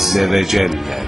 Azze ve Celle.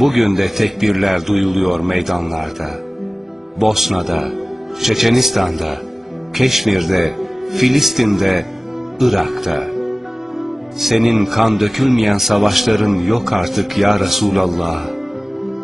Bugün de tekbirler duyuluyor meydanlarda. Bosna'da, Çeçenistan'da, Keşmir'de, Filistin'de, Irak'ta. Senin kan dökülmeyen savaşların yok artık ya Resulallah.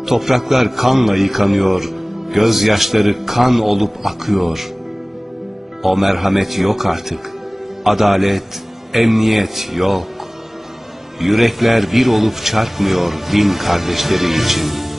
Topraklar kanla yıkanıyor, gözyaşları kan olup akıyor. O merhamet yok artık, adalet, emniyet yok. Yürekler bir olup çarpmıyor din kardeşleri için.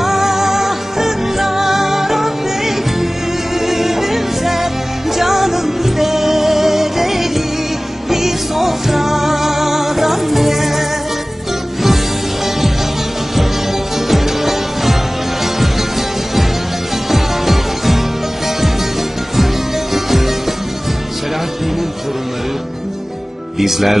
Bizler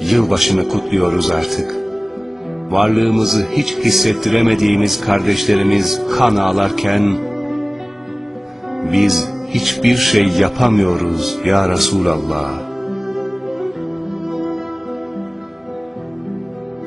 yılbaşını kutluyoruz artık. Varlığımızı hiç hissettiremediğimiz kardeşlerimiz kan ağlarken biz hiçbir şey yapamıyoruz ya Resulallah.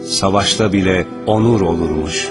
Savaşta bile onur olurmuş.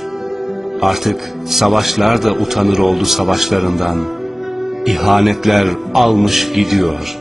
Artık savaşlar da utanır oldu savaşlarından. İhanetler almış gidiyor.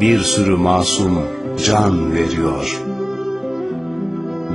Bir sürü masum can veriyor.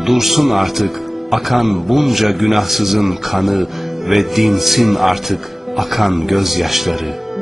Dursun artık akan bunca günahsızın kanı ve dinsin artık akan gözyaşları.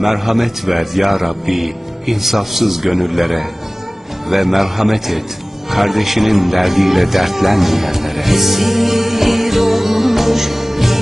Merhamet ver ya Rabbi insafsız gönüllere ve merhamet et kardeşinin derdiyle dertlenmeyenlere. Esir olmuş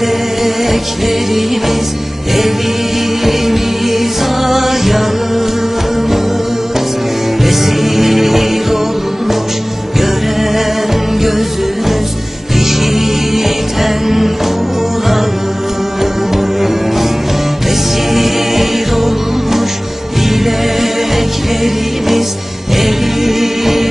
dileklerimiz Evimiz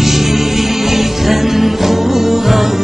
işiten kulağımız.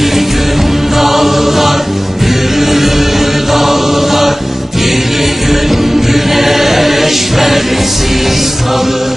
Bir gün dağlar yürür dağlar Bir gün güneş versiz kalır.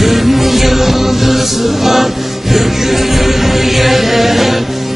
Tüm yıldızlar dökülür yere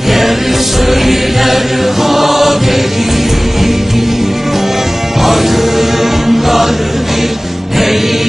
Yer söyler haberi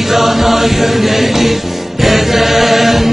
meydana yönelir Neden